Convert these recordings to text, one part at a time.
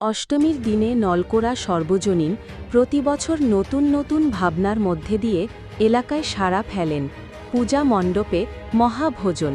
অষ্টমীর দিনে নলকোরা সর্বজনীন প্রতিবছর নতুন নতুন ভাবনার মধ্যে দিয়ে এলাকায় সাড়া ফেলেন পূজা মণ্ডপে মহাভোজন।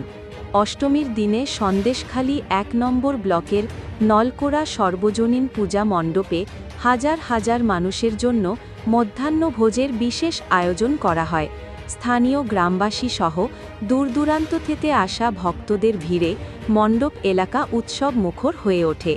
অষ্টমীর দিনে সন্দেশখালী এক নম্বর ব্লকের নলকোরা সর্বজনীন পূজা মণ্ডপে হাজার হাজার মানুষের জন্য মধ্যাহ্নভোজের বিশেষ আয়োজন করা হয়। স্থানীয় গ্রামবাসী সহ দূরদূরান্ত থেকে আসা ভক্তদের ভিড়ে মণ্ডপ এলাকা উৎসব মুখর হয়ে ওঠে।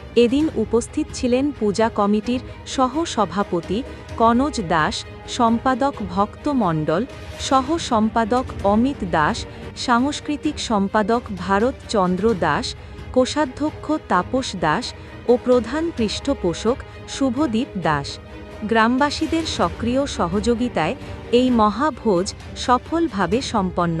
এদিন উপস্থিত ছিলেন পূজা কমিটির সহ সভাপতি কনজ দাস, সম্পাদক ভক্ত মণ্ডল সহ সম্পাদক অমিত দাস, সাংস্কৃতিক সম্পাদক ভারত চন্দ্র দাস, কোষাধ্যক্ষ তাপস দাস ও প্রধান পৃষ্ঠপোষক শুভদীপ দাস। গ্রামবাসীদের সক্রিয় সহযোগিতায় এই মহাভোজ সফলভাবে সম্পন্ন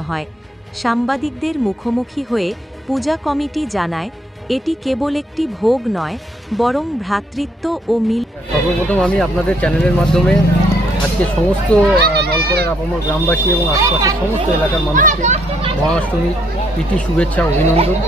হয়। সাংবাদিকদের মুখোমুখি হয়ে পূজা কমিটি জানায় এটি কেবল একটি ভোগ নয়, বরং ভ্রাতৃত্ব ও মিল সর্বপ্রথম আমি আপনাদের চ্যানেলের মাধ্যমে আজকে সমস্ত নলকোড়ার আপামর গ্রামবাসী এবং আশপাশের সমস্ত এলাকার মানুষকে মহাষ্টমীর প্রীতি, শুভেচ্ছা, অভিনন্দন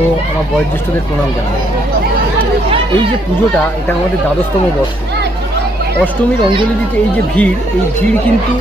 ও আমার বয়োজ্যেষ্ঠদের প্রণাম জানাই। এই যে পুজোটা, এটা আমাদের দ্বাদশতম বর্ষ। অষ্টমীর অঞ্জলি দিতে এই যে ভিড়, এই ভিড় কিন্তু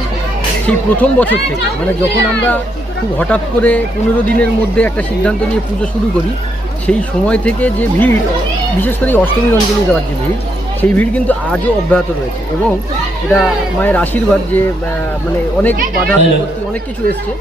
সেই প্রথম বছর থেকে। মানে যখন আমরা খুব হঠাৎ করে পনেরো দিনের মধ্যে একটা সিদ্ধান্ত নিয়ে পুজো শুরু করি সেই সময় থেকে যে ভিড় বিশেষ করে এই অষ্টমীর অঞ্জলি দেওয়ার যে ভিড় সেই ভিড় কিন্তু আজও অব্যাহত রয়েছে এবং এটা মায়ের আশীর্বাদ যে মানে অনেক বাধা বিপত্তি অনেক কিছু এসছে।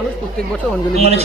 মানুষ প্রত্যেক বছর অঞ্জলি মানে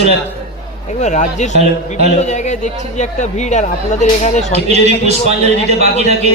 একবার রাজ্যের বিভিন্ন জায়গায় দেখছি যে একটা ভিড় আর আপনাদের এখানে যদি পুষ্পাঞ্জলি দিতে বাকি থাকে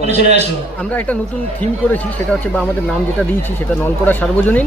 মনে চলে আসুন আমরা একটা নতুন থিম করেছি সেটা হচ্ছে বা আমাদের নাম যেটা দিয়েছি সেটা নলকোড়া সার্বজনীন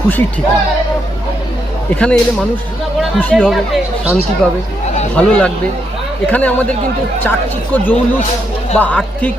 খুশির ঠিকানা। এখানে এলে মানুষ খুশি হবে শান্তি পাবে ভালো লাগবে। এখানে আমাদের কিন্তু চাকচিক্য জৌলুস বা আর্থিক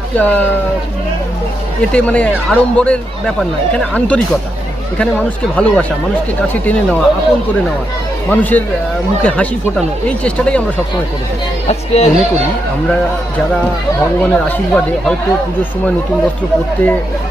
এতে মানে আড়ম্বরের ব্যাপার না। এখানে আন্তরিকতা। এখানে মানুষকে ভালোবাসা মানুষকে কাছে টেনে নেওয়া আপন করে নেওয়া মানুষের মুখে হাসি ফোটানো এই চেষ্টাটাই আমরা সবসময় করে থাকি। আজকে মনে করি আমরা যারা ভগবানের আশীর্বাদে হয়তো পুজোর সময় নতুন বস্ত্র পরতে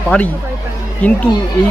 পারি কিন্তু এই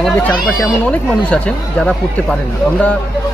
আমাদের চারপাশে এমন অনেক মানুষ আছেন যারা পড়তে পারে না। আমরা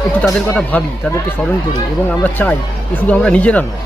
একটু তাদের কথা ভাবি, তাদেরকে স্মরণ করি এবং আমরা চাই শুধু আমরা নিজেরা নয়,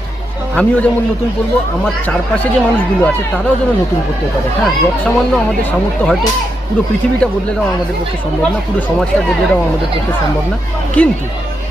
আমিও যেমন নতুন পড়ব, আমার চারপাশে যে মানুষগুলো আছে তারাও যেন নতুন পড়তে পারে। হ্যাঁ যত সামান্য আমাদের সামর্থ্য হয়তো পুরো পৃথিবীটা বদলে দেওয়া আমাদের পক্ষে সম্ভব না, পুরো সমাজটা বদলে দেওয়া আমাদের পক্ষে সম্ভব না। কিন্তু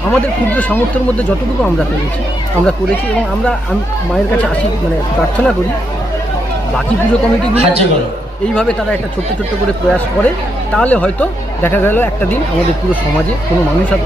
আমাদের ক্ষুদ্র সামর্থ্যের মধ্যে যতটুকু আমরা পেরেছি, আমরা করেছি এবং আমরা মায়ের কাছে আসি মানে প্রার্থনা করি, বাকি পুজো কমিটিগুলো করো। এইভাবে তারা একটা ছোট্ট ছোট্ট করে প্রয়াস করে তাহলে হয়তো দেখা গেল একটা দিন আমাদের পুরো সমাজে কোনো মানুষ আর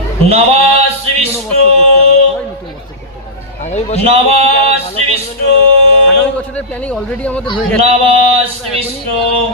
আগামী বছরের প্ল্যানিং অলরেডি আমাদের হয়ে গেছে।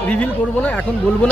রিভিল করব না এখন বলব না।